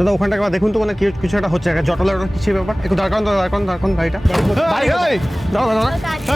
দাদা ওখানটা একবার দেখুন তো মানে কি কিছু একটা হচ্ছে একটা জটলের ওটা কিছু ব্যাপার। একটু দাঁড় করান দাঁড় করান দাঁড় করান গাড়িটা ভাই এই, দাঁড়াও দাঁড়াও।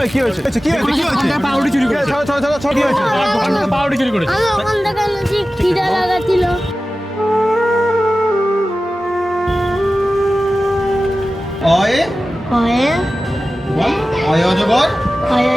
এই, কি হয়েছে? কি হয়েছে? কি হয়েছে? পাউরুটি চুরি কি হয়েছে? ছাড়ো ছাড়ো ছাড়ো ছাড়ো, কি হয়েছে পাউরুটি চুরি করেছে। আমি ওখান থেকে এনেছি খিদা লাগাছিল অয়ে? বল অয় অজগর?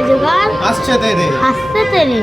জোগাড় আসছে তেরে। আসতে তেরে।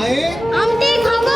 আয়ে আমটি খাব।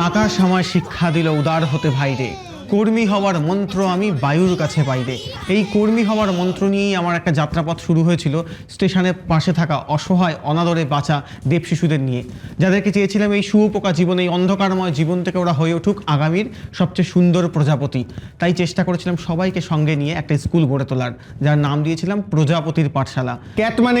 আকাশ আমায় শিক্ষা দিল উদার হতে ভাইরে। কর্মী হওয়ার মন্ত্র আমি বায়ুর কাছে পাইরে এই কর্মী হওয়ার মন্ত্র নিয়েই আমার একটা যাত্রাপথ শুরু হয়েছিল স্টেশনের পাশে থাকা অসহায় অনাদরে বাঁচা দেব শিশুদের নিয়ে। যাদেরকে চেয়েছিলাম এই শুয়োপোকা জীবন এই অন্ধকারময় জীবন থেকে ওরা হয়ে উঠুক আগামীর সবচেয়ে সুন্দর প্রজাপতি। তাই চেষ্টা করেছিলাম সবাইকে সঙ্গে নিয়ে একটা স্কুল গড়ে তোলার যার নাম দিয়েছিলাম প্রজাপতির পাঠশালা। ক্যাট মানে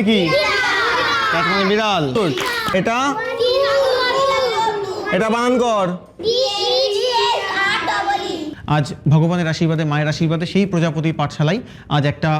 কি? ক্যাট মানে বিড়াল। এটা? এটা বানান কর আজ ভগবানের আশীর্বাদে, মায়ের আশীর্বাদে সেই প্রজাপতি পাঠশালায় আজ একটা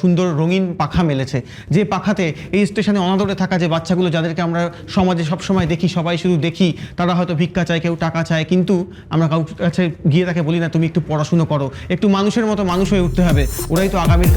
সুন্দর রঙিন পাখা মেলেছে। যে পাখাতে এই স্টেশনে অনাদরে থাকা যে বাচ্চাগুলো যাদেরকে আমরা সমাজে সবসময় দেখি, সবাই শুধু দেখি, তারা হয়তো ভিক্ষা চায়, কেউ টাকা চায়, কিন্তু আমরা কাউ কাছে গিয়ে তাকে বলি না, তুমি একটু পড়াশুনো করো। একটু মানুষের মতো মানুষ হয়ে উঠতে হবে, ওরাই তো আগামীর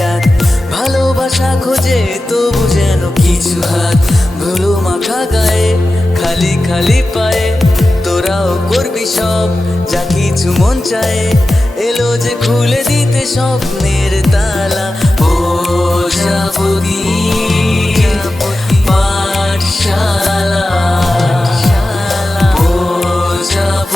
রাত ভালোবাসা খোঁজে তবু যেন কিছু হাত। গায়ে, খালি খালি পায়ে। তোরাও করবি সব যা কিছু মন চায়। এলো যে খুলে দিতে স্বপ্নের তালা। ও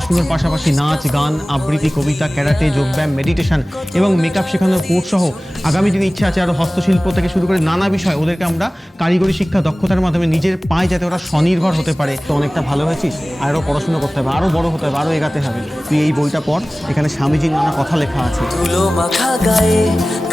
পড়াশোনার পাশাপাশি নাচ গান আবৃত্তি কবিতা ক্যারাটে যোগব্যায়াম মেডিটেশন এবং মেকআপ শেখানোর কোর্স সহ আগামী দিনে ইচ্ছা আছে আরও হস্তশিল্প থেকে শুরু করে নানা বিষয়। ওদেরকে আমরা কারিগরি শিক্ষা দক্ষতার মাধ্যমে নিজের পায়ে যাতে ওরা স্বনির্ভর হতে পারে। তো অনেকটা ভালো হয়েছিস আরও পড়াশোনা করতে হবে আরও বড় হতে হবে আরও এগাতে হবে। তুই এই বইটা পড় এখানে স্বামীজির নানা কথা লেখা আছে। ধুলো মাখা গায়ে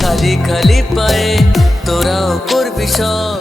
খালি খালি পায়ে তোরাও করবি সব।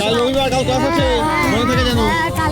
কাল রবিবার কাল ক্লাস আছে।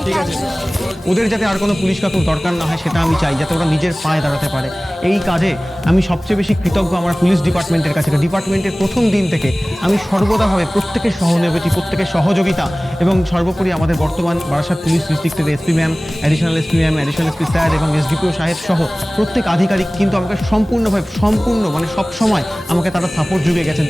ঠিক আছে ওদের যাতে আর কোনো পুলিশ কাকুর দরকার না হয়, সেটা আমি চাই, যাতে ওরা নিজের পায়ে দাঁড়াতে পারে। এই কাজে আমি সবচেয়ে বেশি কৃতজ্ঞ আমার পুলিশ ডিপার্টমেন্টের কাছে ডিপার্টমেন্টের প্রথম দিন থেকে আমি সর্বদাভাবে প্রত্যেকের সহানুভূতি, প্রত্যেকের সহযোগিতা এবং সর্বোপরি আমাদের বর্তমান বারাসাত পুলিশ ডিস্ট্রিক্টের SP ma'am additional SP ma'am additional SP sir এবং এসডিপিও সাহেব সহ প্রত্যেক আধিকারিক কিন্তু আমাকে সম্পূর্ণভাবে, সম্পূর্ণ মানে সব সময় আমাকে তারা সাপোর্ট জুগিয়ে গেছেন।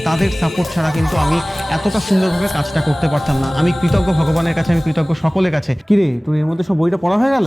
তাদের সাপোর্ট ছাড়া কিন্তু আমি এতটা সুন্দরভাবে কাজটা করতে পারতাম না। আমি কৃতজ্ঞ ভগবানের কাছে, আমি কৃতজ্ঞ সকলের কাছে। কিরে, তুই এর মধ্যে সব বইটা পড়া হয়ে গেল?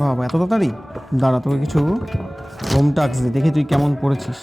বাবা এত তাড়াতাড়ি? দাঁড়া তোকে কিছু হোম টাক্স দে দেখি তুই কেমন পড়েছিস।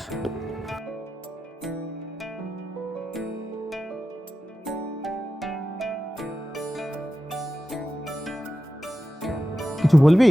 কিছু বলবি?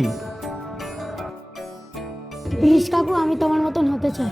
প্লিজ কাকু আমি তোমার মতন হতে চাই।